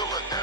kill